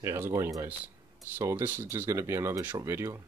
Hey, how's it going, you guys? So this is just gonna be another short video,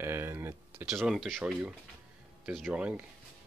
and it, I just wanted to show you this drawing.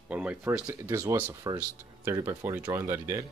One of my first, this was the first 30 by 40 drawing that I did,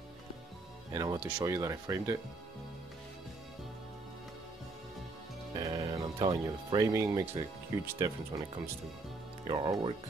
and I want to show you that I framed it. And I'm telling you, the framing makes a huge difference when it comes to your artwork.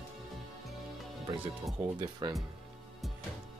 It brings it to a whole different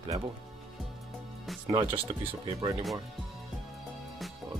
level. It's not just a piece of paper anymore.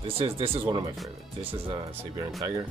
This is this is one of my favorites. This is a Siberian tiger,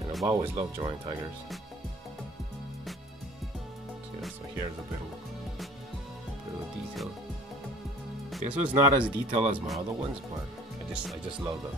and I've always loved drawing tigers. So, yeah, so here's a little little detail. This was not as detailed as my other ones, but I just I just love the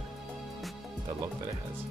the look that it has.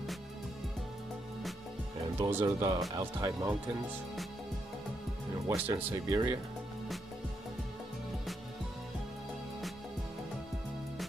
And those are the Altai Mountains in western Siberia.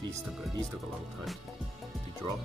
These took a, these took a long time to draw.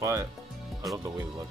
But I love the way they look.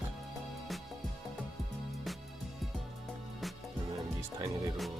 And then these tiny little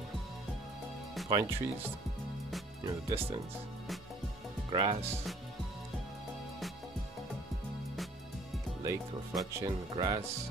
pine trees in the distance, grass, lake reflection, grass.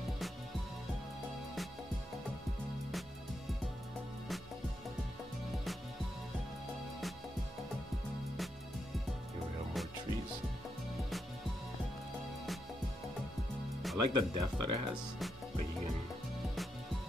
I like the depth that it has. Like you can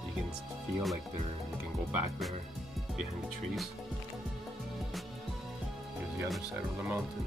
you can feel like there you can go back there behind the trees. Here's the other side of the mountains.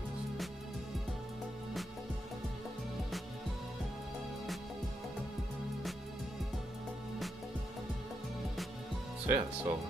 So yeah, so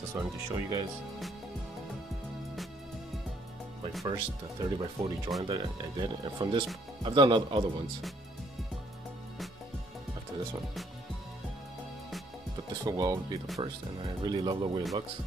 just wanted to show you guys my first 30 by 40 drawing that I, I did, and from this I've done other ones after this one, but this one will always be the first, and I really love the way it looks.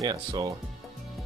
Yeah, so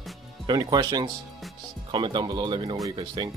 if you have any questions, comment down below. Let me know what you guys think.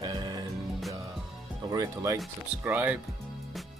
And uh, don't forget to like, subscribe,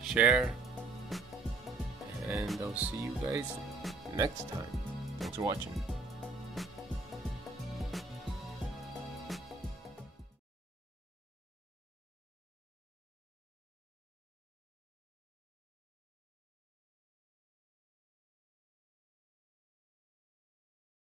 share, and I'll see you guys next time. Thanks for watching.